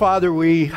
Father, we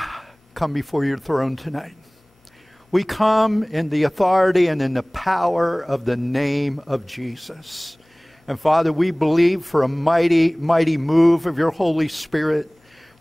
come before your throne tonight. We come in the authority and in the power of the name of Jesus. And Father, we believe for a mighty, mighty move of your Holy Spirit.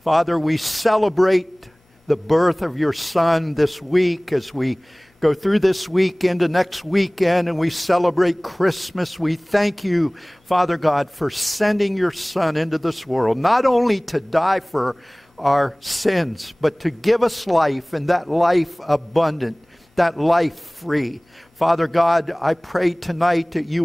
Father, we celebrate the birth of your Son this week as we go through this week into next weekend and we celebrate Christmas. We thank you, Father God, for sending your Son into this world, not only to die for our sins, but to give us life and that life abundant, that life free. Father God, I pray tonight that you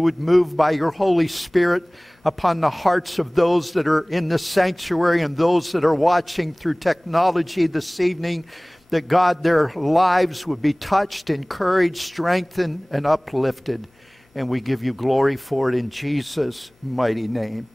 would move by your Holy Spirit upon the hearts of those that are in the sanctuary and those that are watching through technology this evening that God, their lives would be touched, encouraged, strengthened, and uplifted. And we give you glory for it in Jesus' mighty name.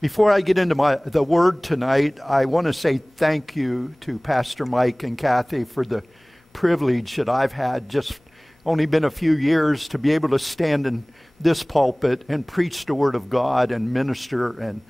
Before I get into my, the word tonight, I want to say thank you to Pastor Mike and Kathy for the privilege that I've had, just only been a few years, to be able to stand in this pulpit and preach the Word of God and minister. And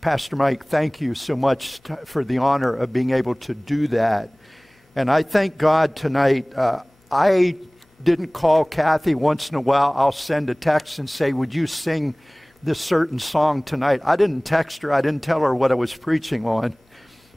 Pastor Mike, thank you so much for the honor of being able to do that. And I thank God tonight. Uh, I didn't call Kathy once in a while. I'll send a text and say, Would you sing this certain song tonight? I didn't text her, I didn't tell her what I was preaching on.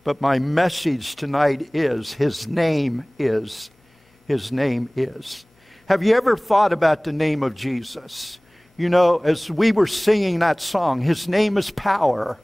But my message tonight is His name is. His name is. Have you ever thought about the name of Jesus? You know, as we were singing that song, His name is power,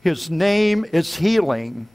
His name is healing.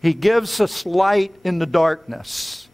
He gives us light in the darkness.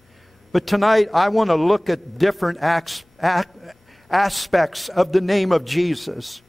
But tonight, I want to look at different aspects of the name of Jesus.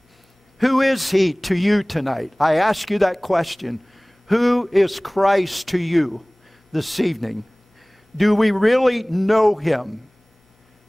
Who is he to you tonight? I ask you that question. Who is Christ to you this evening? Do we really know him?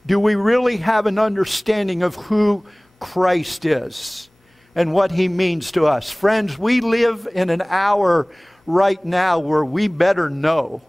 Do we really have an understanding of who Christ is and what he means to us? Friends, we live in an hour right now where we better know.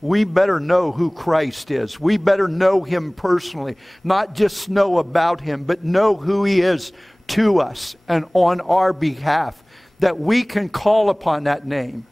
We better know who Christ is. We better know him personally. Not just know about him, but know who he is to us and on our behalf. That we can call upon that name.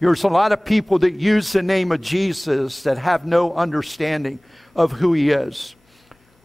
There's a lot of people that use the name of Jesus that have no understanding of who he is.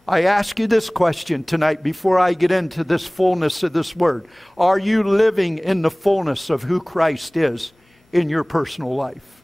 I ask you this question tonight before I get into this fullness of this word. Are you living in the fullness of who Christ is? in your personal life.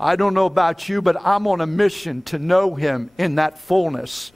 I don't know about you, but I'm on a mission to know him in that fullness.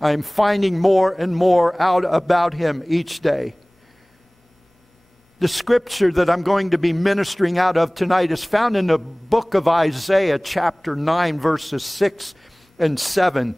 I'm finding more and more out about him each day. The scripture that I'm going to be ministering out of tonight is found in the book of Isaiah, chapter 9, verses 6 and 7.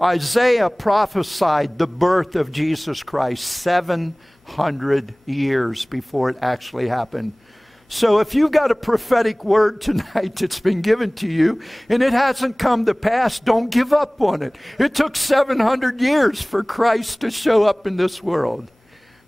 Isaiah prophesied the birth of Jesus Christ 700 years before it actually happened. So if you've got a prophetic word tonight that's been given to you and it hasn't come to pass, don't give up on it. It took 700 years for Christ to show up in this world.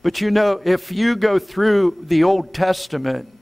But you know, if you go through the Old Testament,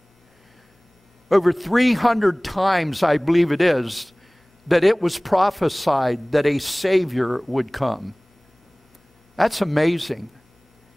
over 300 times, I believe it is, that it was prophesied that a Savior would come. That's amazing.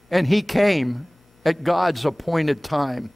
And he came at God's appointed time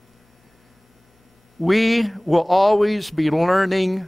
we will always be learning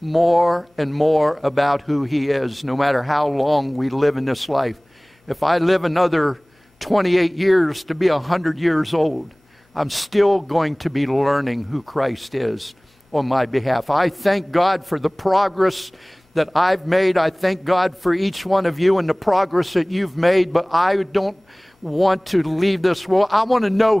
more and more about who He is, no matter how long we live in this life. If I live another 28 years to be 100 years old, I'm still going to be learning who Christ is on my behalf. I thank God for the progress that I've made. I thank God for each one of you and the progress that you've made, but I don't want to leave this world. I want to know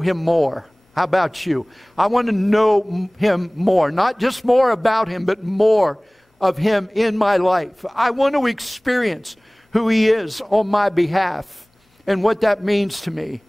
Him more. How about you? I want to know him more. Not just more about him, but more of him in my life. I want to experience who he is on my behalf and what that means to me.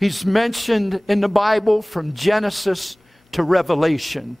He's mentioned in the Bible from Genesis to Revelation.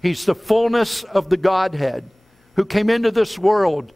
He's the fullness of the Godhead who came into this world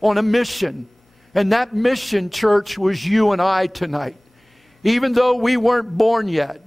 on a mission. And that mission, church, was you and I tonight. Even though we weren't born yet,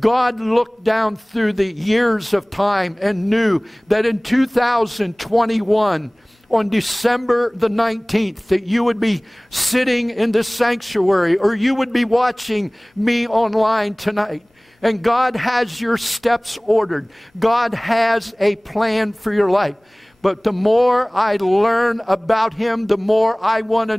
God looked down through the years of time and knew that in 2021, on December the 19th, that you would be sitting in the sanctuary or you would be watching me online tonight. And God has your steps ordered. God has a plan for your life. But the more I learn about Him, the more I want to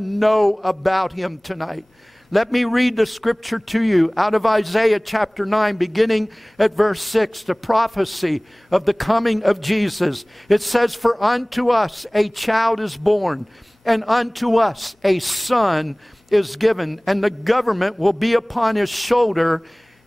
know about Him tonight. Let me read the scripture to you out of Isaiah chapter 9, beginning at verse 6, the prophecy of the coming of Jesus. It says, For unto us a child is born, and unto us a son is given, and the government will be upon his shoulder,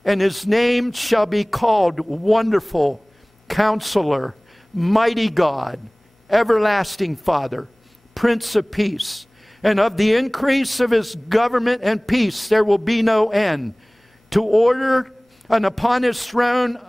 and his name shall be called Wonderful, Counselor, Mighty God, Everlasting Father, Prince of Peace and of the increase of his government and peace there will be no end. To order and upon his throne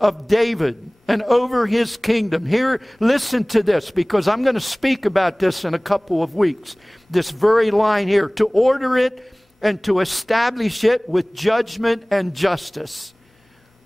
of David and over his kingdom. Here, listen to this because I'm going to speak about this in a couple of weeks. This very line here to order it and to establish it with judgment and justice.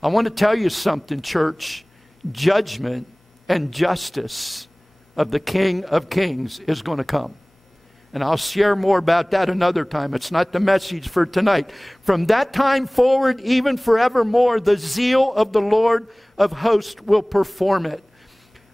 I want to tell you something, church. Judgment and justice of the King of Kings is going to come. And I'll share more about that another time. It's not the message for tonight. From that time forward, even forevermore, the zeal of the Lord of hosts will perform it.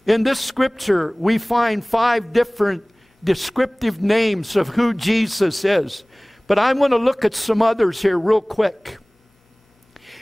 In this scripture, we find five different descriptive names of who Jesus is. But I want to look at some others here real quick.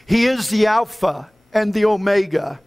He is the Alpha and the Omega.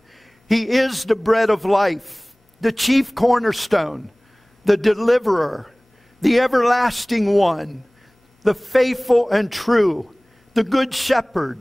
He is the bread of life, the chief cornerstone, the deliverer the everlasting one, the faithful and true, the good shepherd,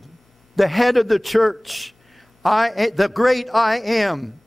the head of the church, I, the great I am,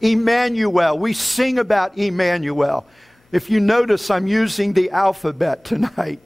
Emmanuel. We sing about Emmanuel. If you notice, I'm using the alphabet tonight.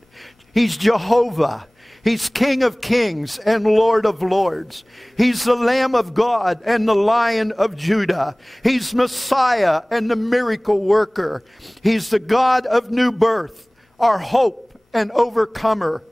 He's Jehovah. He's King of kings and Lord of lords. He's the Lamb of God and the Lion of Judah. He's Messiah and the miracle worker. He's the God of new birth, our hope and overcomer.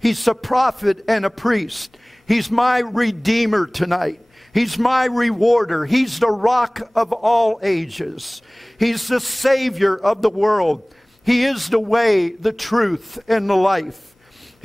He's a prophet and a priest. He's my redeemer tonight. He's my rewarder. He's the rock of all ages. He's the savior of the world. He is the way, the truth, and the life.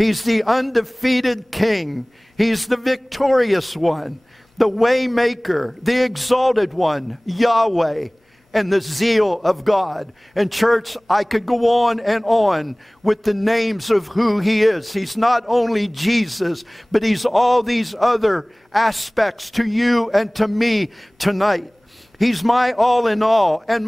He's the undefeated king. He's the victorious one, the waymaker, the exalted one, Yahweh, and the zeal of God. And church, I could go on and on with the names of who he is. He's not only Jesus, but he's all these other aspects to you and to me tonight. He's my all in all and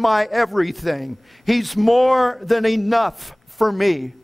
my everything. He's more than enough for me.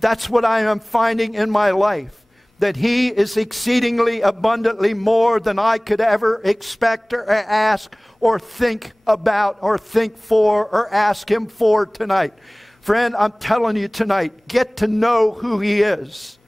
That's what I am finding in my life. That He is exceedingly abundantly more than I could ever expect or ask or think about or think for or ask Him for tonight. Friend, I'm telling you tonight, get to know who He is.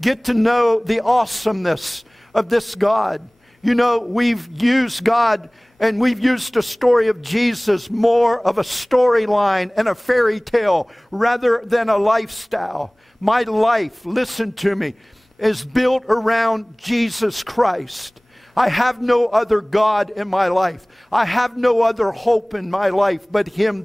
Get to know the awesomeness of this God. You know, we've used God and we've used the story of Jesus more of a storyline and a fairy tale rather than a lifestyle. My life, listen to me, is built around Jesus Christ. I have no other God in my life. I have no other hope in my life but Him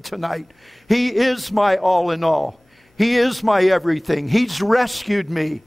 tonight. He is my all in all. He is my everything. He's rescued me.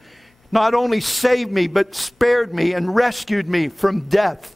Not only saved me, but spared me and rescued me from death.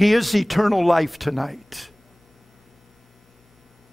He is eternal life tonight.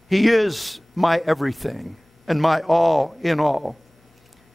He is my everything and my all in all.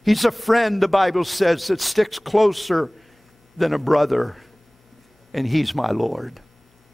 He's a friend, the Bible says, that sticks closer than a brother, and He's my Lord.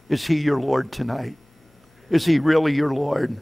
Is He your Lord tonight? Is He really your Lord?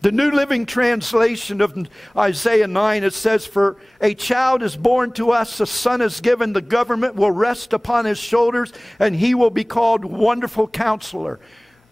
The New Living Translation of Isaiah 9, it says, For a child is born to us, a son is given, the government will rest upon his shoulders, and he will be called Wonderful Counselor.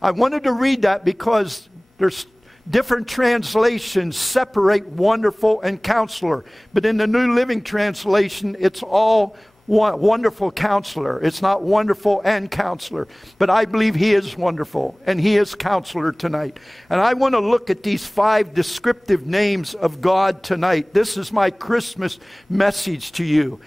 I wanted to read that because there's different translations separate wonderful and counselor. But in the New Living Translation, it's all wonderful counselor. It's not wonderful and counselor, but I believe he is wonderful and he is counselor tonight. And I want to look at these five descriptive names of God tonight. This is my Christmas message to you.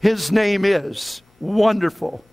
His name is wonderful.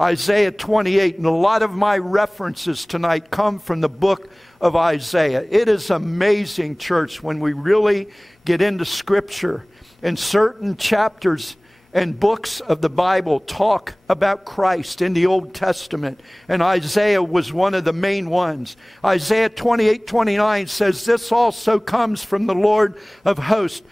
Isaiah 28, and a lot of my references tonight come from the book of Isaiah. It is amazing, church, when we really get into Scripture and certain chapters and books of the Bible talk about Christ in the Old Testament, and Isaiah was one of the main ones. Isaiah 28 29 says, This also comes from the Lord of hosts,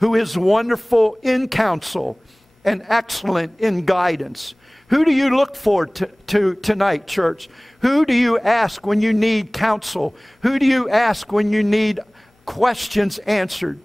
who is wonderful in counsel and excellent in guidance. Who do you look for to, to, tonight, church? Who do you ask when you need counsel? Who do you ask when you need questions answered?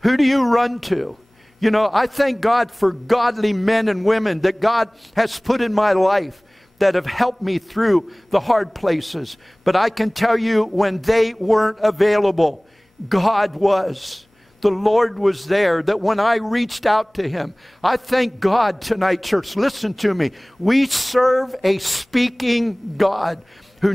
Who do you run to? You know, I thank God for godly men and women that God has put in my life that have helped me through the hard places. But I can tell you when they weren't available, God was. The Lord was there, that when I reached out to Him, I thank God tonight, church. Listen to me. We serve a speaking God who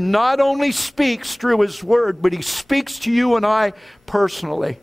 not only speaks through His Word, but He speaks to you and I personally.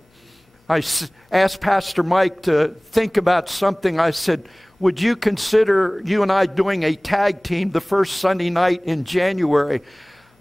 I asked Pastor Mike to think about something. I said, Would you consider you and I doing a tag team the first Sunday night in January?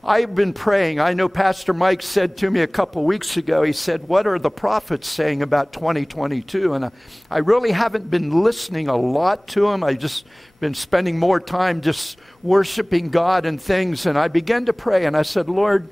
I've been praying. I know Pastor Mike said to me a couple weeks ago, he said, What are the prophets saying about 2022? And I, I really haven't been listening a lot to him. I've just been spending more time just worshiping God and things. And I began to pray, and I said, Lord,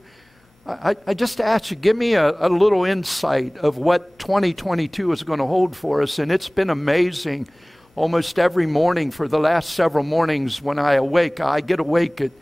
I, I just ask you, give me a, a little insight of what 2022 is going to hold for us. And it's been amazing. Almost every morning for the last several mornings when I awake, I get awake at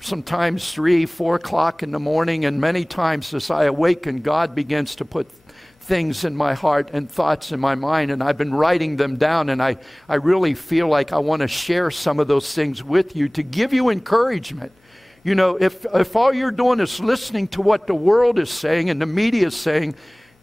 sometimes three, four o'clock in the morning, and many times as I awaken, God begins to put things in my heart and thoughts in my mind, and I've been writing them down, and I, I really feel like I want to share some of those things with you to give you encouragement you know, if, if all you're doing is listening to what the world is saying and the media is saying,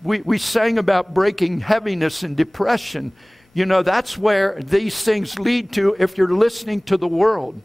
we, we sang about breaking heaviness and depression. You know, that's where these things lead to if you're listening to the world.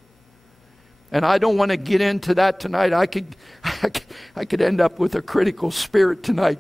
And I don't want to get into that tonight. I could, I could, I could end up with a critical spirit tonight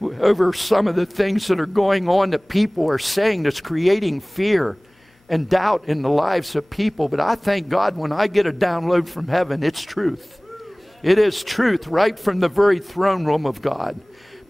over some of the things that are going on that people are saying that's creating fear and doubt in the lives of people. But I thank God when I get a download from heaven, it's truth. It is truth right from the very throne room of God.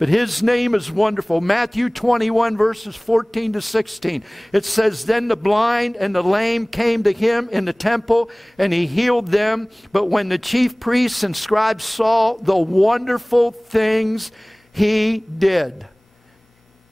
But his name is wonderful. Matthew 21, verses 14 to 16. It says, Then the blind and the lame came to him in the temple, and he healed them. But when the chief priests and scribes saw the wonderful things he did,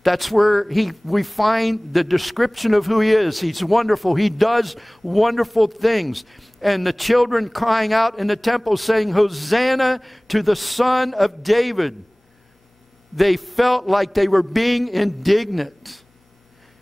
that's where he, we find the description of who he is. He's wonderful. He does wonderful things. And the children crying out in the temple saying, Hosanna to the Son of David. They felt like they were being indignant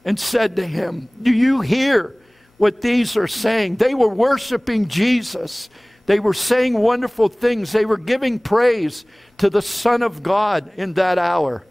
and said to him, Do you hear what these are saying? They were worshiping Jesus. They were saying wonderful things. They were giving praise to the Son of God in that hour.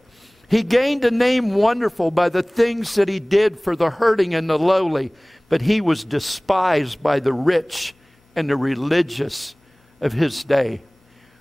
He gained a name wonderful by the things that he did for the hurting and the lowly, but he was despised by the rich and the religious of his day.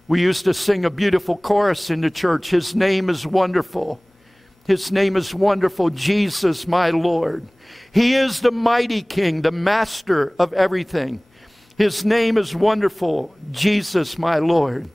We used to sing a beautiful chorus in the church His name is wonderful. His name is wonderful, Jesus, my Lord. He is the mighty King, the master of everything. His name is wonderful, Jesus, my Lord.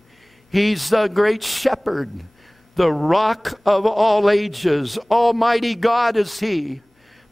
He's the great shepherd the rock of all ages. Almighty God is He.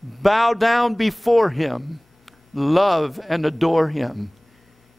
Bow down before Him, love and adore Him.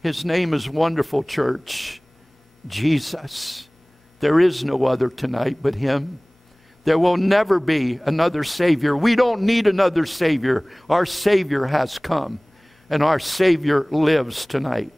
His name is Wonderful Church, Jesus. There is no other tonight but Him. There will never be another Savior. We don't need another Savior. Our Savior has come, and our Savior lives tonight.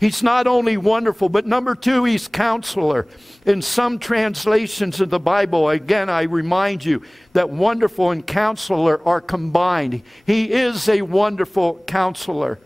He's not only wonderful, but number two, he's counselor. In some translations of the Bible, again, I remind you that wonderful and counselor are combined. He is a wonderful counselor.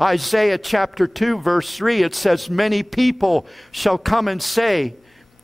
Isaiah chapter 2, verse 3, it says, Many people shall come and say,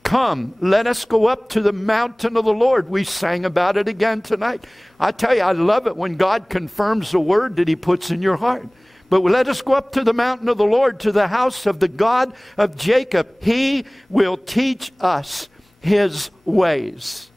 Come, let us go up to the mountain of the Lord. We sang about it again tonight. I tell you, I love it when God confirms the word that He puts in your heart. But let us go up to the mountain of the Lord, to the house of the God of Jacob. He will teach us his ways.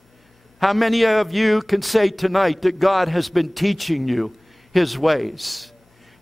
How many of you can say tonight that God has been teaching you his ways?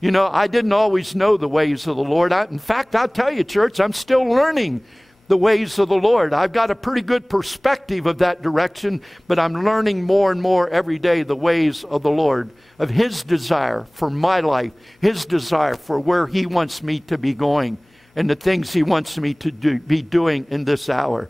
You know, I didn't always know the ways of the Lord. I, in fact, I'll tell you, church, I'm still learning the ways of the Lord. I've got a pretty good perspective of that direction, but I'm learning more and more every day the ways of the Lord, of His desire for my life, His desire for where He wants me to be going, and the things He wants me to do, be doing in this hour.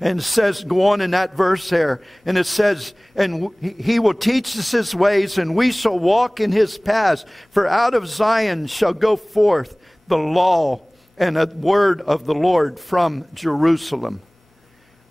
And says, go on in that verse there, and it says, and he will teach us his ways, and we shall walk in his paths. For out of Zion shall go forth the law and a word of the Lord from Jerusalem.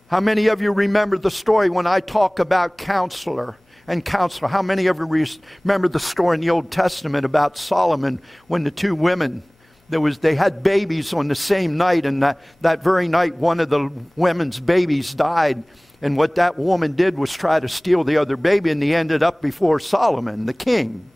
How many of you remember the story when I talk about counselor and counselor? How many of you remember the story in the Old Testament about Solomon when the two women there was they had babies on the same night and that, that very night one of the women's babies died and what that woman did was try to steal the other baby and he ended up before Solomon the king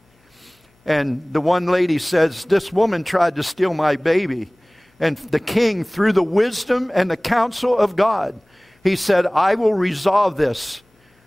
and the one lady says this woman tried to steal my baby and the king, through the wisdom and the counsel of God, he said, I will resolve this.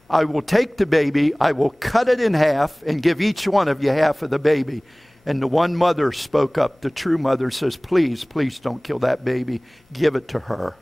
I will take the baby, I will cut it in half, and give each one of you half of the baby. And the one mother spoke up. The true mother says, Please, please don't kill that baby. Give it to her.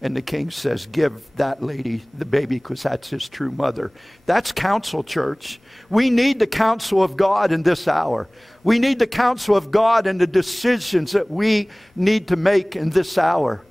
And the king says, Give that lady the baby because that's his true mother. That's counsel, church. We need the counsel of God in this hour. We need the counsel of God and the decisions that we need to make in this hour.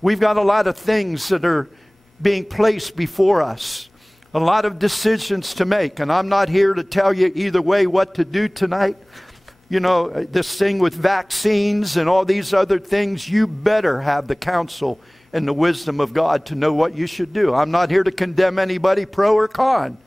We've got a lot of things that are being placed before us, a lot of decisions to make. And I'm not here to tell you either way what to do tonight. You know, uh, this thing with vaccines and all these other things, you better have the counsel and the wisdom of God to know what you should do. I'm not here to condemn anybody, pro or con.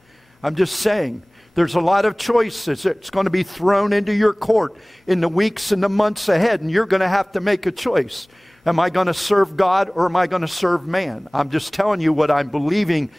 I'm just saying there's a lot of choices that's going to be thrown into your court in the weeks and the months ahead, and you're going to have to make a choice. Am I going to serve God or am I going to serve man? I'm just telling you what I'm believing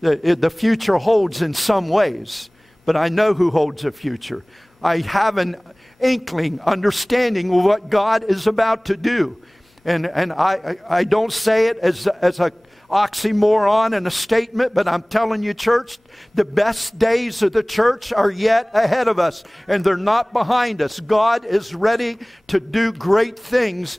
the future holds in some ways, but I know who holds the future. I have an inkling, understanding of what God is about to do. And, and I, I don't say it as, as a oxymoron and a statement, but I'm telling you, church, the best days of the church are yet ahead of us, and they're not behind us. God is ready to do great things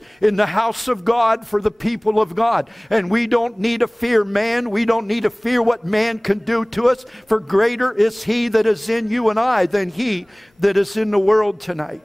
in the house of God for the people of God. And we don't need to fear man. We don't need to fear what man can do to us, for greater is he that is in you and I than he that is in the world tonight.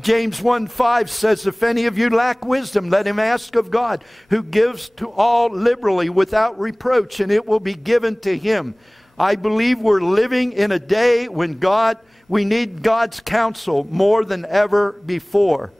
James 1 5 says, If any of you lack wisdom, let him ask of God, who gives to all liberally without reproach, and it will be given to him. I believe we're living in a day when God, we need God's counsel more than ever before,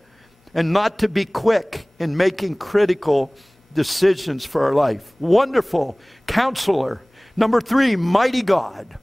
and not to be quick in making critical decisions for our life. Wonderful counselor. Number three, mighty God.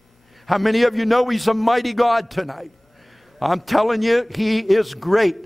How many of you know he's a mighty God tonight? I'm telling you, He is great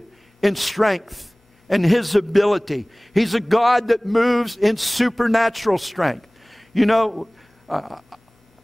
in strength and His ability. He's a God that moves in supernatural strength. You know, uh,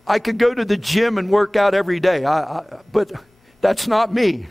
I could go to the gym and work out every day, I, I, but that's not me.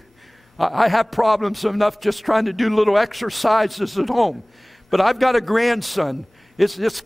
I, I have problems enough just trying to do little exercises at home. But I've got a grandson. It's this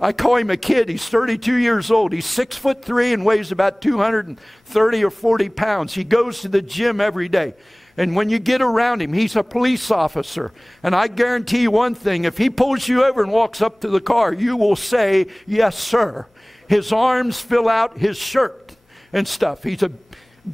I call him a kid. He's 32 years old. He's six foot three and weighs about 230 or 40 pounds. He goes to the gym every day. And when you get around him, he's a police officer. And I guarantee you one thing if he pulls you over and walks up to the car, you will say, Yes, sir. His arms fill out his shirt and stuff. He's a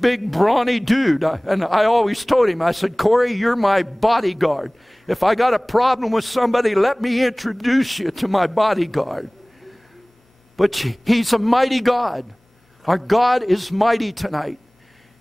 big, brawny dude. And I always told him, I said, Corey, you're my bodyguard. If I got a problem with somebody, let me introduce you to my bodyguard. But He's a mighty God. Our God is mighty tonight.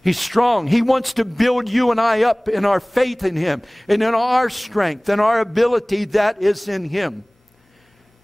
He's strong. He wants to build you and I up in our faith in Him and in our strength and our ability that is in Him.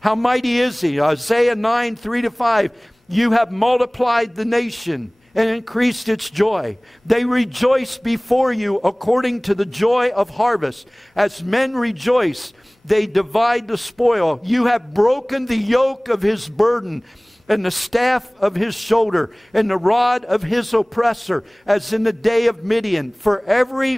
How mighty is He? Isaiah 9 3 to 5. You have multiplied the nation and increased its joy. They rejoice before you according to the joy of harvest. As men rejoice, they divide the spoil. You have broken the yoke of his burden and the staff of his shoulder and the rod of his oppressor, as in the day of Midian. For every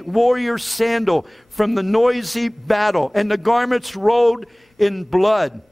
warrior's sandal from the noisy battle and the garments rolled in blood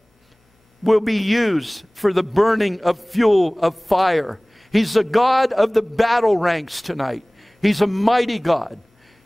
will be used for the burning of fuel of fire. He's the God of the battle ranks tonight. He's a mighty God.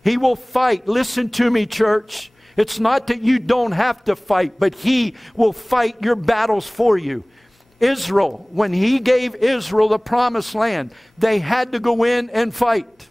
He will fight. Listen to me, church. It's not that you don't have to fight, but He will fight your battles for you. Israel, when He gave Israel the promised land, they had to go in and fight.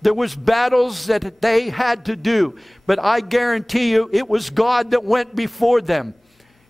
There was battles that they had to do, but I guarantee you it was God that went before them.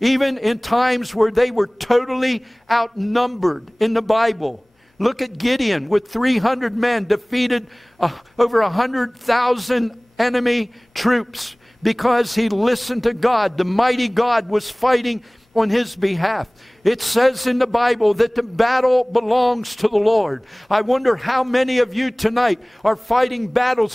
Even in times where they were totally outnumbered in the Bible. Look at Gideon with 300 men defeated uh, over 100,000 enemy troops because he listened to God. The mighty God was fighting on his behalf. It says in the Bible that the battle belongs to the Lord. I wonder how many of you tonight are fighting battles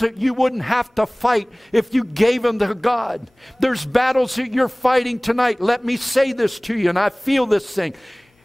that you wouldn't have to fight if you gave them to God. There's battles that you're fighting tonight. Let me say this to you, and I feel this thing.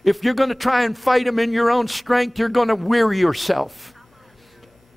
If you're going to try and fight them in your own strength, you're going to weary yourself.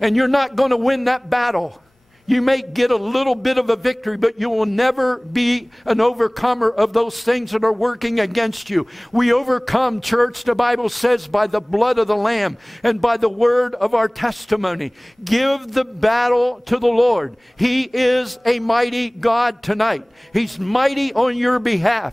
And you're not going to win that battle. You may get a little bit of a victory, but you will never be an overcomer of those things that are working against you. We overcome, church, the Bible says, by the blood of the Lamb and by the word of our testimony. Give the battle to the Lord. He is a mighty God tonight. He's mighty on your behalf.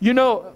You know,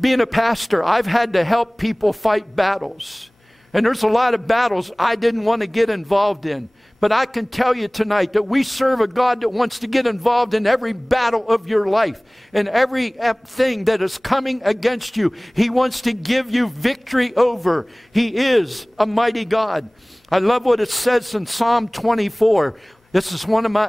being a pastor, I've had to help people fight battles. And there's a lot of battles I didn't want to get involved in. But I can tell you tonight that we serve a God that wants to get involved in every battle of your life and every thing that is coming against you. He wants to give you victory over. He is a mighty God. I love what it says in Psalm 24 this is one of my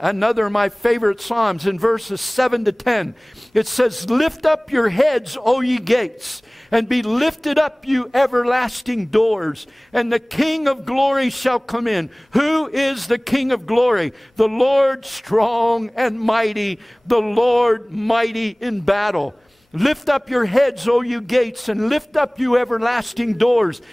another of my favorite psalms in verses 7 to 10. It says, "Lift up your heads, O ye gates, and be lifted up, you everlasting doors, and the King of glory shall come in." Who is the King of glory? The Lord strong and mighty, the Lord mighty in battle. Lift up your heads, O you gates, and lift up you everlasting doors,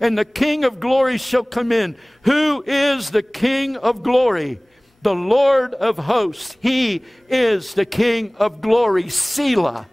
and the King of glory shall come in. Who is the King of glory? The Lord of hosts. He is the King of glory. Selah.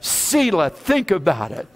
Selah. Think about it.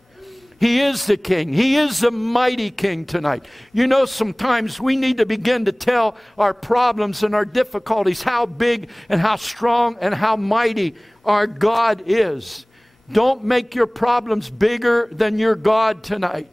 He is the king. He is the mighty king tonight. You know, sometimes we need to begin to tell our problems and our difficulties how big and how strong and how mighty our God is. Don't make your problems bigger than your God tonight.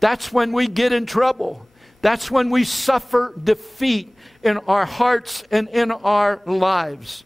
That's when we get in trouble. That's when we suffer defeat in our hearts and in our lives.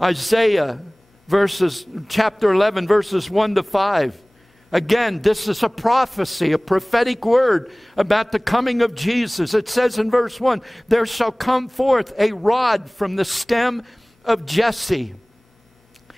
Isaiah verses chapter 11 verses 1 to 5. Again, this is a prophecy, a prophetic word about the coming of Jesus. It says in verse 1 There shall come forth a rod from the stem of Jesse,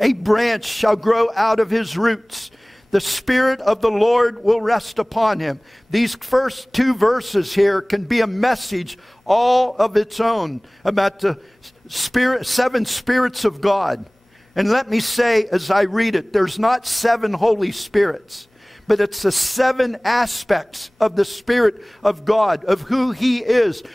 a branch shall grow out of his roots the Spirit of the Lord will rest upon him. These first two verses here can be a message all of its own about the spirit, seven spirits of God. And let me say, as I read it, there's not seven Holy Spirits, but it's the seven aspects of the Spirit of God, of who He is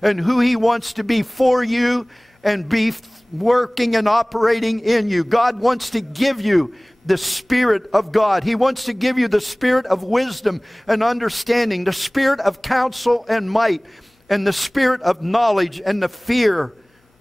and who He wants to be for you and be working and operating in you. God wants to give you the Spirit of God. He wants to give you the Spirit of wisdom and understanding, the Spirit of counsel and might, and the Spirit of knowledge and the fear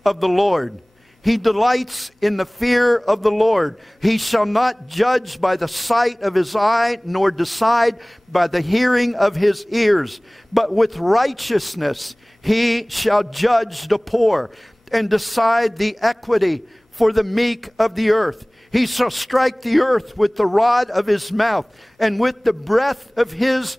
of the Lord. He delights in the fear of the Lord. He shall not judge by the sight of his eye, nor decide by the hearing of his ears, but with righteousness he shall judge the poor and decide the equity for the meek of the earth. He shall strike the earth with the rod of his mouth, and with the breath of his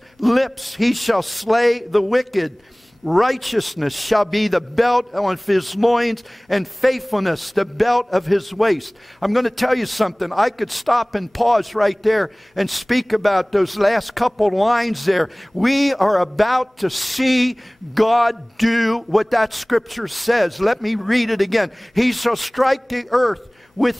lips he shall slay the wicked. Righteousness shall be the belt of his loins, and faithfulness the belt of his waist. I'm going to tell you something. I could stop and pause right there and speak about those last couple lines there. We are about to see God do what that scripture says. Let me read it again. He shall strike the earth with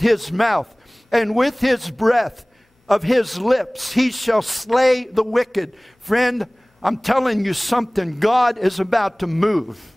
his mouth and with his breath of his lips he shall slay the wicked. Friend, I'm telling you something. God is about to move.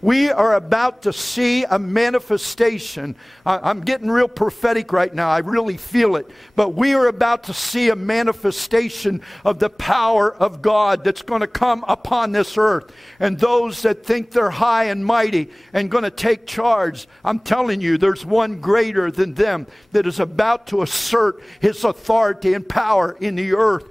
We are about to see a manifestation. I'm getting real prophetic right now. I really feel it. But we are about to see a manifestation of the power of God that's going to come upon this earth. And those that think they're high and mighty and going to take charge, I'm telling you, there's one greater than them that is about to assert his authority and power in the earth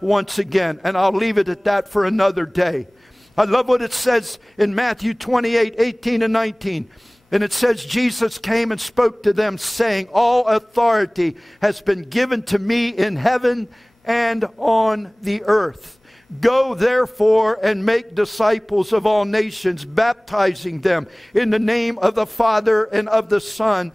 once again. And I'll leave it at that for another day. I love what it says in Matthew 28 18 and 19. And it says, Jesus came and spoke to them, saying, All authority has been given to me in heaven and on the earth. Go therefore and make disciples of all nations, baptizing them in the name of the Father and of the Son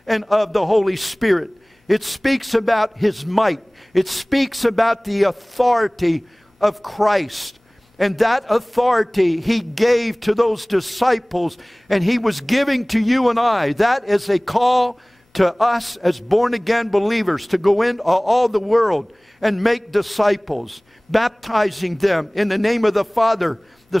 and of the Holy Spirit. It speaks about his might, it speaks about the authority of Christ. And that authority he gave to those disciples, and he was giving to you and I. That is a call to us as born again believers to go into all the world and make disciples, baptizing them in the name of the Father, the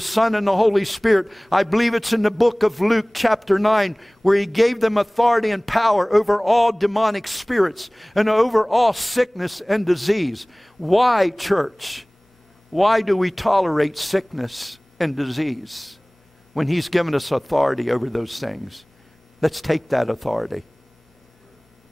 Son, and the Holy Spirit. I believe it's in the book of Luke, chapter 9, where he gave them authority and power over all demonic spirits and over all sickness and disease. Why, church? Why do we tolerate sickness and disease when He's given us authority over those things? Let's take that authority.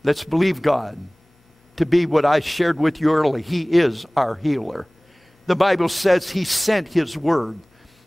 Let's believe God to be what I shared with you earlier. He is our healer. The Bible says He sent His word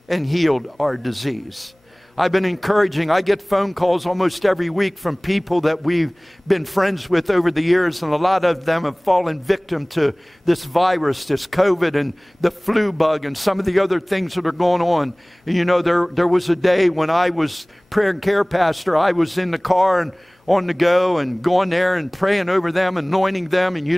and healed our disease. I've been encouraging. I get phone calls almost every week from people that we've been friends with over the years, and a lot of them have fallen victim to this virus, this COVID, and the flu bug, and some of the other things that are going on. And you know, there, there was a day when I was prayer and care pastor, I was in the car and on the go and going there and praying over them, anointing them. And you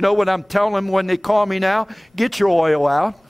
know what I'm telling them when they call me now? Get your oil out.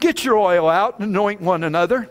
Get your oil out and anoint one another.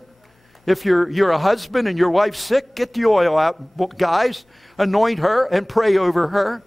If you're, you're a husband and your wife's sick, get the oil out, guys. Anoint her and pray over her.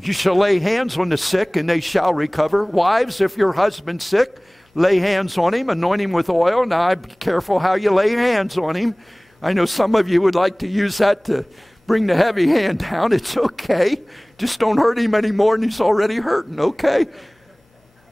You shall lay hands on the sick and they shall recover. Wives, if your husband's sick, lay hands on him, anoint him with oil. Now, be careful how you lay hands on him. I know some of you would like to use that to bring the heavy hand down. It's okay. Just don't hurt him anymore and he's already hurting, okay?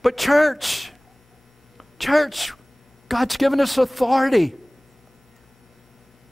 But, church, church, God's given us authority.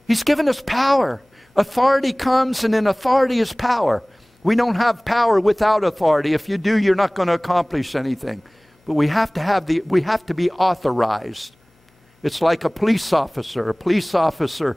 He's given us power. Authority comes, and in authority is power. We don't have power without authority. If you do, you're not going to accomplish anything. But we have to have the we have to be authorized. It's like a police officer. A police officer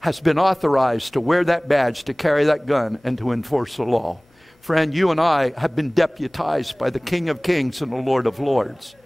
has been authorized to wear that badge, to carry that gun, and to enforce the law. Friend, you and I have been deputized by the King of Kings and the Lord of Lords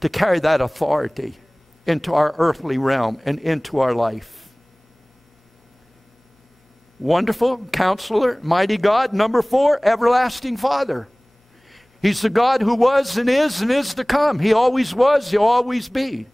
to carry that authority into our earthly realm and into our life. Wonderful counselor, mighty God. Number four, everlasting Father. He's the God who was and is and is to come. He always was, he'll always be.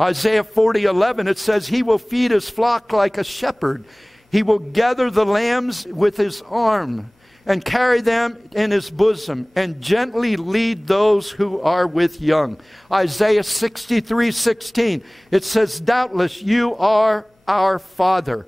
Isaiah 40 11, it says, He will feed his flock like a shepherd. He will gather the lambs with his arm and carry them in his bosom and gently lead those who are with young. Isaiah 63 16, it says, Doubtless you are our father.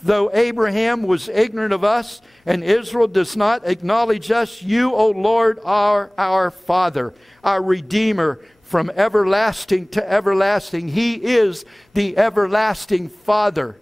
Though Abraham was ignorant of us and Israel does not acknowledge us, you, O Lord, are our father, our redeemer from everlasting to everlasting. He is the everlasting father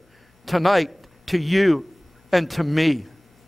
tonight to you and to me.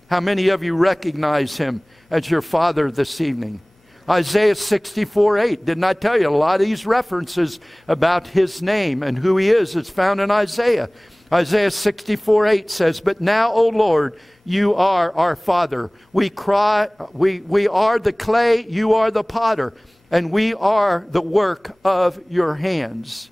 How many of you recognize him as your father this evening? Isaiah 64 8. Didn't I tell you? A lot of these references about his name and who he is is found in Isaiah. Isaiah 64 8 says, But now, O Lord, you are our Father. We cry, we, we are the clay, you are the potter, and we are the work of your hands.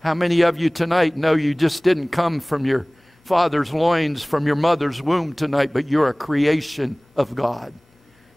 How many of you tonight know you just didn't come from your father's loins from your mother's womb tonight, but you're a creation of God.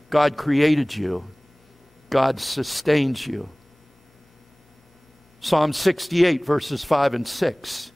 God created you, God sustains you. Psalm 68, verses 5 and 6.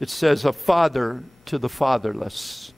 It says, A father to the fatherless,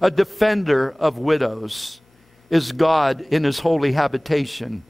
a defender of widows is God in his holy habitation.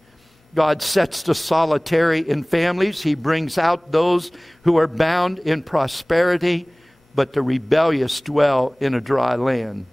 God sets the solitary in families. He brings out those who are bound in prosperity, but the rebellious dwell in a dry land.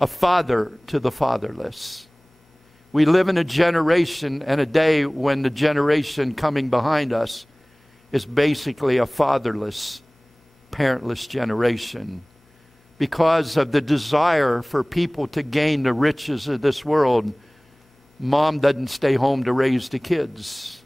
A father to the fatherless. We live in a generation and a day when the generation coming behind us is basically a fatherless, parentless generation. Because of the desire for people to gain the riches of this world, mom doesn't stay home to raise the kids.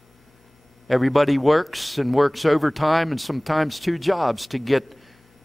Everybody works and works overtime and sometimes two jobs to get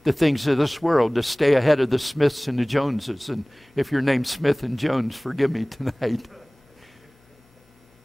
the things of this world, to stay ahead of the Smiths and the Joneses. And if you're named Smith and Jones, forgive me tonight.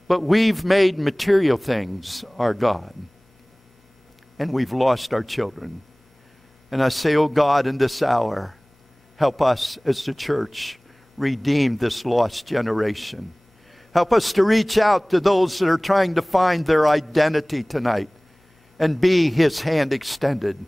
But we've made material things our God, and we've lost our children. And I say, Oh God, in this hour, help us as the church redeem this lost generation. Help us to reach out to those that are trying to find their identity tonight and be His hand extended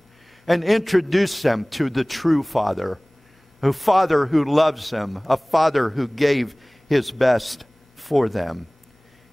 and introduce them to the true Father, a Father who loves them, a Father who gave His best for them.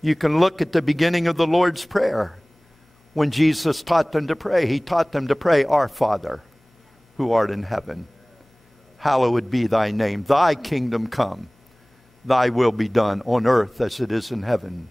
You can look at the beginning of the Lord's Prayer. When Jesus taught them to pray, he taught them to pray, Our Father, who art in heaven, hallowed be thy name. Thy kingdom come, thy will be done on earth as it is in heaven.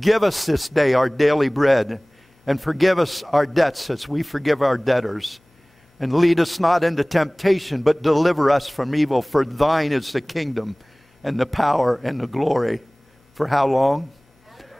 Give us this day our daily bread, and forgive us our debts as we forgive our debtors. And lead us not into temptation, but deliver us from evil. For thine is the kingdom, and the power, and the glory for how long?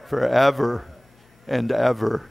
Forever and ever.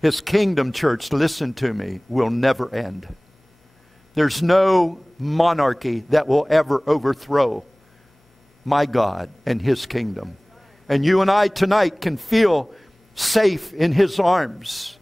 His kingdom, church, listen to me, will never end. There's no monarchy that will ever overthrow my God and His kingdom. And you and I tonight can feel safe in His arms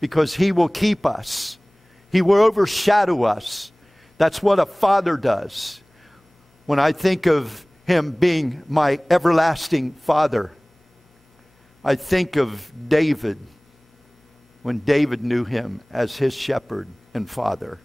because He will keep us, He will overshadow us. That's what a father does. When I think of him being my everlasting father. I think of David when David knew him as his shepherd and father.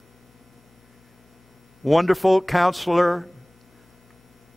Wonderful counselor,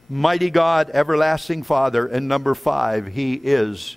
mighty God, everlasting Father. And number five, he is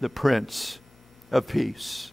the Prince of Peace.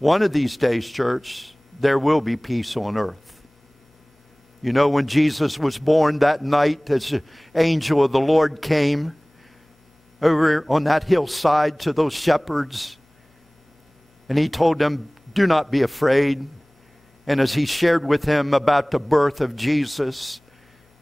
One of these days, church, there will be peace on earth. You know, when Jesus was born that night, as the angel of the Lord came over on that hillside to those shepherds, and he told them, Do not be afraid. And as he shared with them about the birth of Jesus,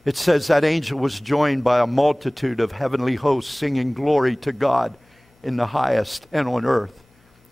it says that angel was joined by a multitude of heavenly hosts singing glory to God in the highest and on earth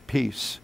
peace,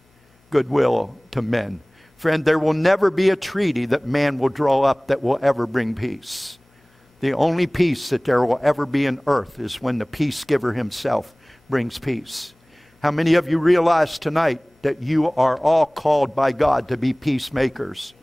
goodwill to men. Friend, there will never be a treaty that man will draw up that will ever bring peace. The only peace that there will ever be in earth is when the peace giver himself brings peace. How many of you realize tonight that you are all called by God to be peacemakers?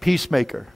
Peacemaker.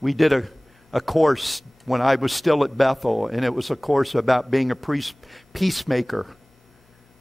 We did a, a course when I was still at Bethel, and it was a course about being a priest, peacemaker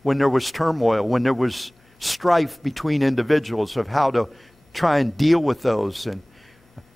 when there was turmoil, when there was strife between individuals of how to try and deal with those. And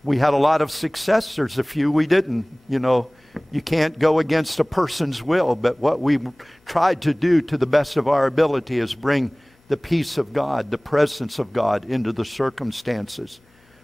we had a lot of success. There's a few we didn't. You know, you can't go against a person's will, but what we tried to do to the best of our ability is bring the peace of God, the presence of God into the circumstances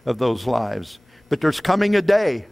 of those lives. But there's coming a day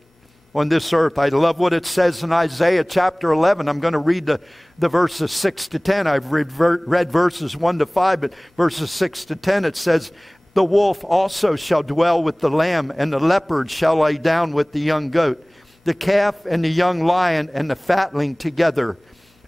on this earth. I love what it says in Isaiah chapter 11. I'm going to read the, the verses 6 to 10. I've read, read verses 1 to 5, but verses 6 to 10 it says, The wolf also shall dwell with the lamb, and the leopard shall lay down with the young goat, the calf and the young lion and the fatling together.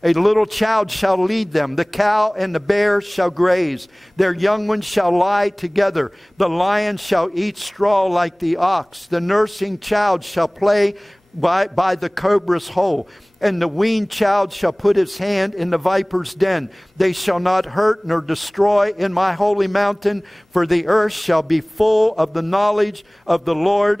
A little child shall lead them. The cow and the bear shall graze. Their young ones shall lie together. The lion shall eat straw like the ox. The nursing child shall play by, by the cobra's hole and the weaned child shall put his hand in the viper's den. They shall not hurt nor destroy in my holy mountain, for the earth shall be full of the knowledge of the Lord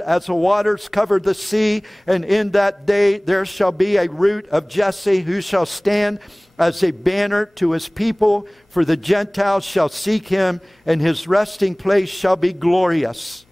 as the waters cover the sea. And in that day there shall be a root of Jesse who shall stand as a banner to his people, for the Gentiles shall seek him, and his resting place shall be glorious.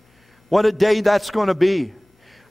What a day that's going to be.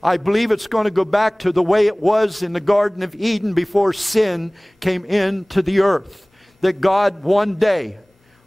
I believe it's going to go back to the way it was in the Garden of Eden before sin came into the earth. That God one day,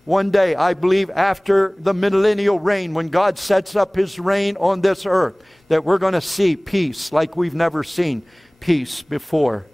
one day, I believe after the millennial reign, when God sets up his reign on this earth, that we're going to see peace like we've never seen peace before.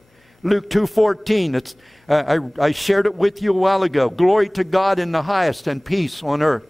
Luke 2.14, it's, uh, I, I shared it with you a while ago. Glory to God in the highest and peace on earth,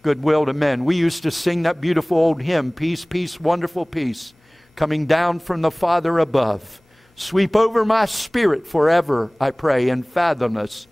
goodwill to men. We used to sing that beautiful old hymn, Peace, Peace, Wonderful Peace coming down from the Father above. Sweep over my spirit forever, I pray, in fathomless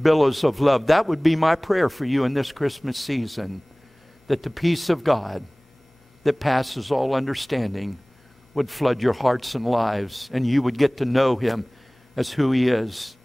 billows of love. That would be my prayer for you in this Christmas season that the peace of God that passes all understanding would flood your hearts and lives, and you would get to know Him as who He is.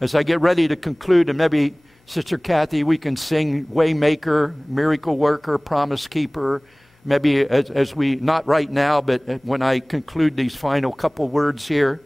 As I get ready to conclude, and maybe Sister Kathy, we can sing Waymaker, Miracle Worker, Promise Keeper maybe as, as we, not right now, but when I conclude these final couple words here.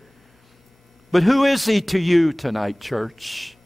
But who is he to you tonight, church?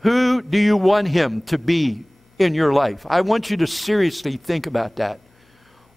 Who do you want him to be in your life? I want you to seriously think about that.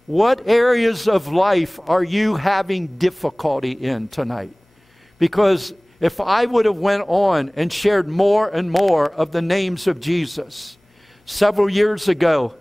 What areas of life are you having difficulty in tonight? Because if I would have went on and shared more and more of the names of Jesus, several years ago,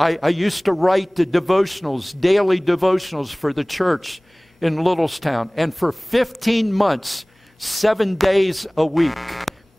I, I used to write the devotionals, daily devotionals for the church in Littlestown. And for 15 months, seven days a week,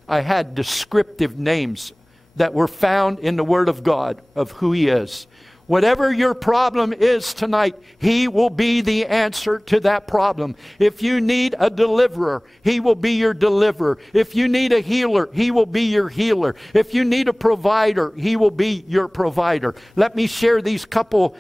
I had descriptive names that were found in the Word of God of who He is. Whatever your problem is tonight, He will be the answer to that problem. If you need a deliverer, He will be your deliverer. If you need a healer, He will be your healer. If you need a provider, He will be your provider. Let me share these couple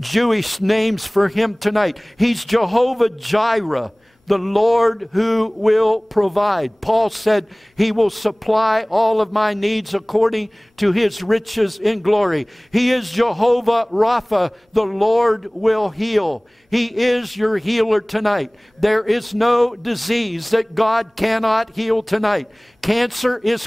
Jewish names for Him tonight. He's Jehovah Jireh the Lord who will provide. Paul said, He will supply all of my needs according to His riches in glory. He is Jehovah Rapha, the Lord will heal. He is your healer tonight. There is no disease that God cannot heal tonight. Cancer is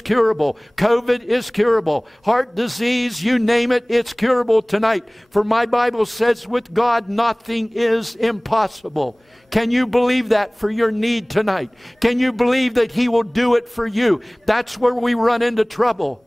curable. COVID is curable. Heart disease, you name it, it's curable tonight. For my Bible says, with God, nothing is impossible. Can you believe that for your need tonight? Can you believe that He will do it for you? That's where we run into trouble.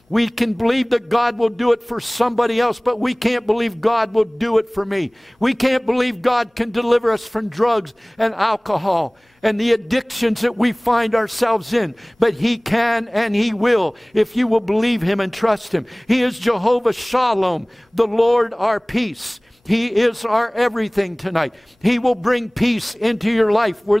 We can believe that God will do it for somebody else, but we can't believe God will do it for me. We can't believe God can deliver us from drugs and alcohol and the addictions that we find ourselves in. But He can and He will if you will believe Him and trust Him. He is Jehovah Shalom, the Lord our peace. He is our everything tonight. He will bring peace into your life where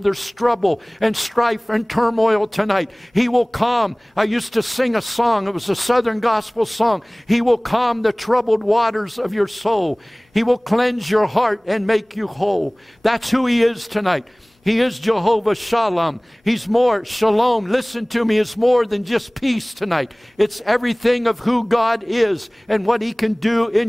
there's trouble and strife and turmoil tonight. He will calm. I used to sing a song, it was a Southern gospel song. He will calm the troubled waters of your soul. He will cleanse your heart and make you whole. That's who He is tonight. He is Jehovah Shalom. He's more, Shalom, listen to me, it's more than just peace tonight. It's everything of who God is and what He can do in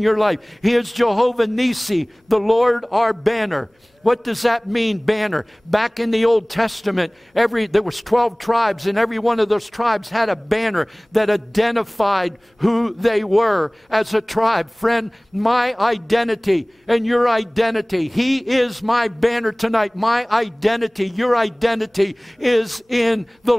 your life. He is Jehovah Nissi, the Lord our banner. What does that mean, banner? Back in the Old Testament, every there was 12 tribes, and every one of those tribes had a banner that identified who they were as a tribe. Friend, my identity and your identity. He is my banner tonight. My identity, your identity is in the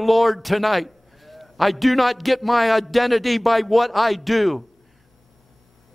Lord tonight. I do not get my identity by what I do.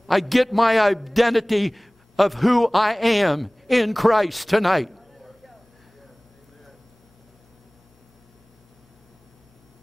I get my identity of who I am in Christ tonight.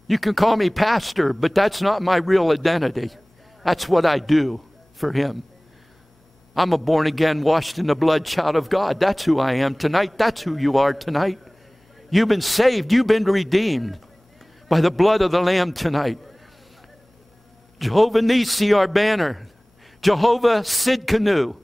You can call me pastor, but that's not my real identity. That's what I do for Him. I'm a born again, washed in the blood child of God. That's who I am tonight. That's who you are tonight. You've been saved, you've been redeemed by the blood of the Lamb tonight. Jehovah Nissi, our banner. Jehovah Tsidkenu,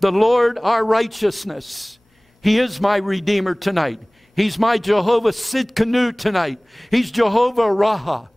the Lord our righteousness. He is my Redeemer tonight. He's my Jehovah Tsidkenu tonight. He's Jehovah Raha,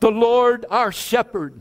the Lord our shepherd.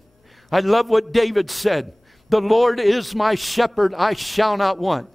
I love what David said. The Lord is my shepherd, I shall not want.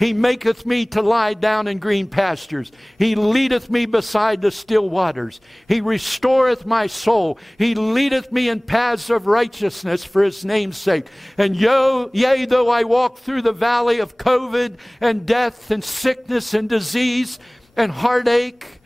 He maketh me to lie down in green pastures. He leadeth me beside the still waters. He restoreth my soul. He leadeth me in paths of righteousness for his name's sake. And yo, yea, though I walk through the valley of COVID and death and sickness and disease and heartache,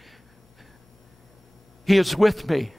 he is with me.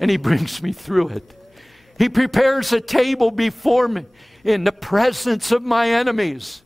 And he brings me through it. He prepares a table before me in the presence of my enemies.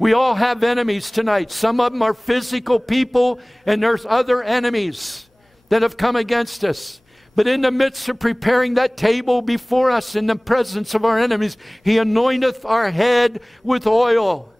We all have enemies tonight. Some of them are physical people, and there's other enemies that have come against us. But in the midst of preparing that table before us in the presence of our enemies, He anointeth our head with oil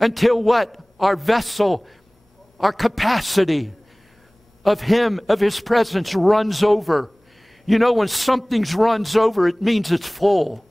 until what? Our vessel, our capacity of Him, of His presence runs over. You know, when something's runs over, it means it's full.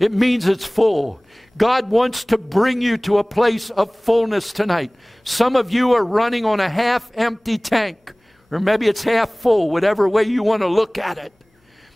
It means it's full. God wants to bring you to a place of fullness tonight. Some of you are running on a half empty tank, or maybe it's half full, whatever way you want to look at it.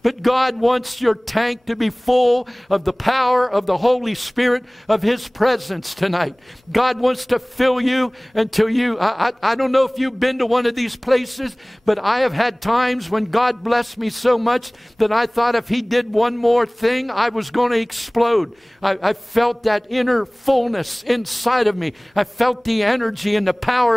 But God wants your tank to be full of the power of the Holy Spirit of His presence tonight. God wants to fill you until you. I, I, I, don't know if you've been to one of these places, but I have had times when God blessed me so much that I thought if He did one more thing, I was going to explode. I, I felt that inner fullness inside of me. I felt the energy and the power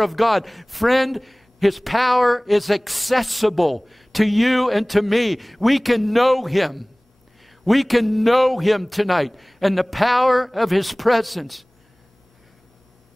of God. Friend, His power is accessible to you and to me. We can know Him. We can know Him tonight. And the power of His presence,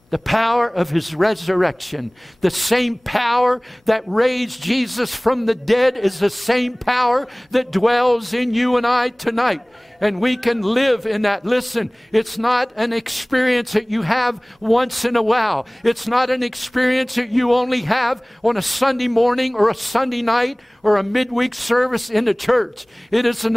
the power of His resurrection, the same power that raised Jesus from the dead is the same power that dwells in you and I tonight and we can live in that. Listen, it's not an experience that you have once in a while. It's not an experience that you only have on a Sunday morning or a Sunday night or a midweek service in the church. It is an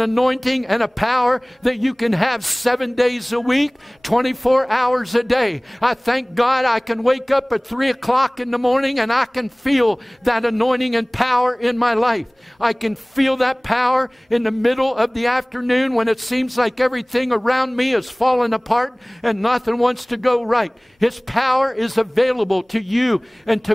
anointing and a power that you can have seven days a week, 24 hours a day. I thank God I can wake up at 3 o'clock in the morning and I can feel that anointing and power in my life. I can feel that power in the middle of the afternoon when it seems like everything around me is falling apart and nothing wants to go right. His power is available to you and to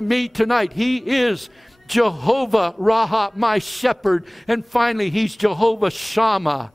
me tonight. He is Jehovah Raha, my shepherd. And finally, He's Jehovah Shammah.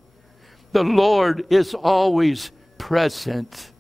The Lord is always present.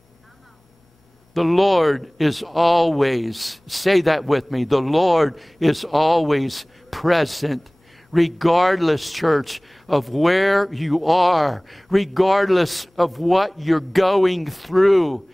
The Lord is always, say that with me, the Lord is always present regardless, church, of where you are, regardless of what you're going through.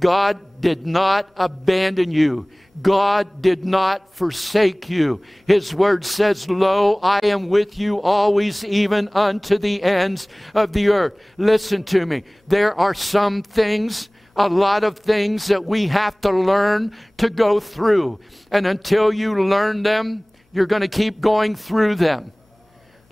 God did not abandon you. God did not forsake you. His word says, Lo, I am with you always, even unto the ends of the earth. Listen to me. There are some things, a lot of things that we have to learn to go through. And until you learn them, you're going to keep going through them.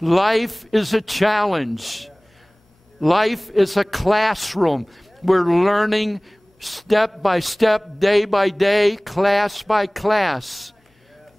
Life is a challenge. Life is a classroom. We're learning step by step, day by day, class by class,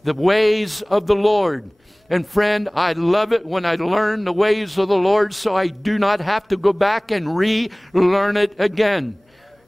the ways of the Lord. And friend, I love it when I learn the ways of the Lord so I do not have to go back and relearn it again.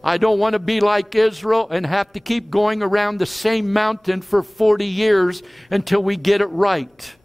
I don't want to be like Israel and have to keep going around the same mountain for 40 years until we get it right.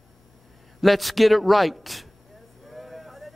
Let's get it right.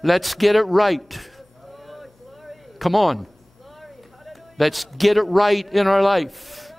Let's get it right. Come on. Let's get it right in our life.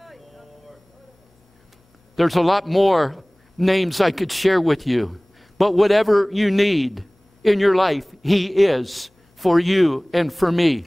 There's a lot more names I could share with you. But whatever you need in your life, He is for you and for me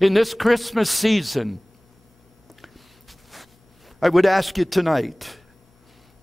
in this Christmas season, I would ask you tonight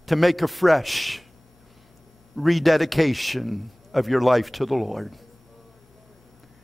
to make a fresh rededication of your life to the Lord.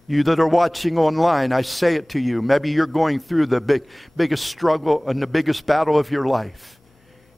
You that are watching online, I say it to you. Maybe you're going through the big, biggest struggle and the biggest battle of your life.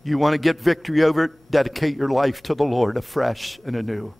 You want to get victory over it, dedicate your life to the Lord afresh and anew.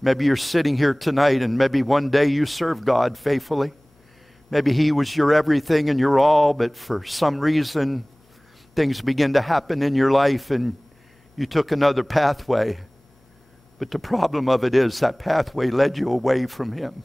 Maybe you're sitting here tonight and maybe one day you serve God faithfully. Maybe He was your everything and your all, but for some reason things begin to happen in your life and you took another pathway. But the problem of it is that pathway led you away from Him.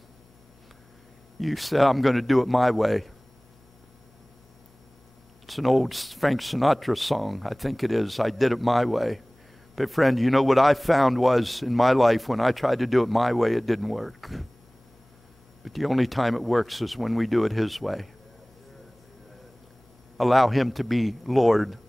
You said, I'm going to do it my way. It's an old Frank Sinatra song, I think it is. I did it my way. But, friend, you know what I found was in my life when I tried to do it my way, it didn't work. But the only time it works is when we do it His way. Allow Him to be Lord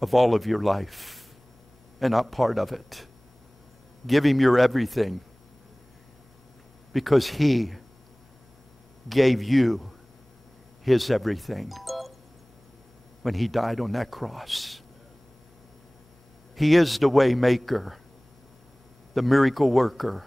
of all of your life and not part of it. Give Him your everything because He gave you His everything when He died on that cross. He is the way maker, the miracle worker,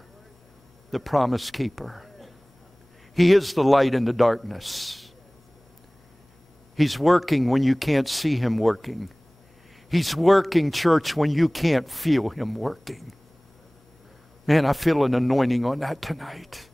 the promise keeper. He is the light in the darkness. He's working when you can't see him working. He's working, church, when you can't feel him working. Man, I feel an anointing on that tonight.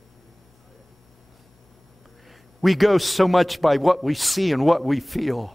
We go so much by what we see and what we feel.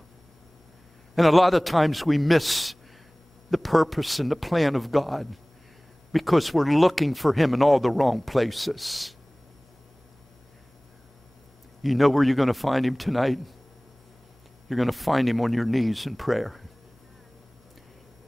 And a lot of times we miss the purpose and the plan of God because we're looking for Him in all the wrong places. You know where you're going to find Him tonight? You're going to find Him on your knees in prayer.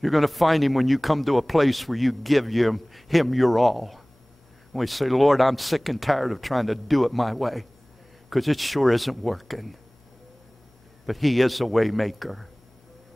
You're going to find Him when you come to a place where you give him, him your all. And we say, Lord, I'm sick and tired of trying to do it my way because it sure isn't working. But He is a way maker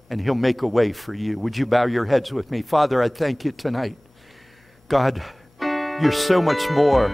and He'll make a way for you. Would you bow your heads with me? Father, I thank you tonight. God, you're so much more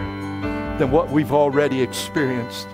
than what we've already experienced.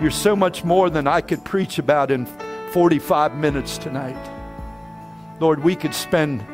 You're so much more than I could preach about in 45 minutes tonight. Lord, we could spend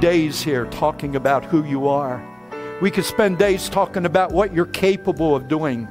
days here talking about who you are. We could spend days talking about what you're capable of doing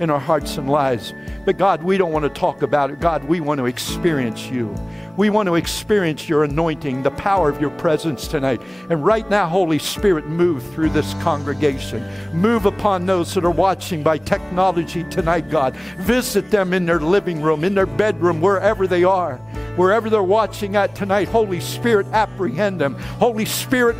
in our hearts and lives. But God, we don't want to talk about it. God, we want to experience you. We want to experience your anointing, the power of your presence tonight. And right now, Holy Spirit, move through this congregation. Move upon those that are watching by technology tonight, God. Visit them in their living room, in their bedroom, wherever they are. Wherever they're watching at tonight, Holy Spirit, apprehend them. Holy Spirit,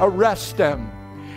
arrest them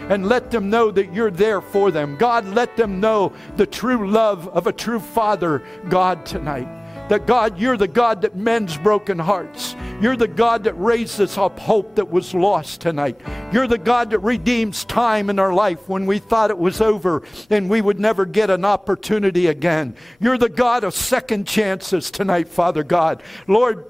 and let them know that you're there for them. God, let them know the true love of a true Father, God, tonight. That God, you're the God that mends broken hearts. You're the God that raises up hope that was lost tonight. You're the God that redeems time in our life when we thought it was over and we would never get an opportunity again. You're the God of second chances tonight, Father God. Lord,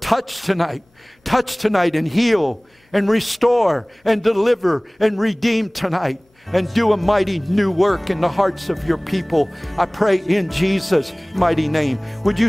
touch tonight. Touch tonight and heal and restore and deliver and redeem tonight and do a mighty new work in the hearts of your people. I pray in Jesus' mighty name. Would you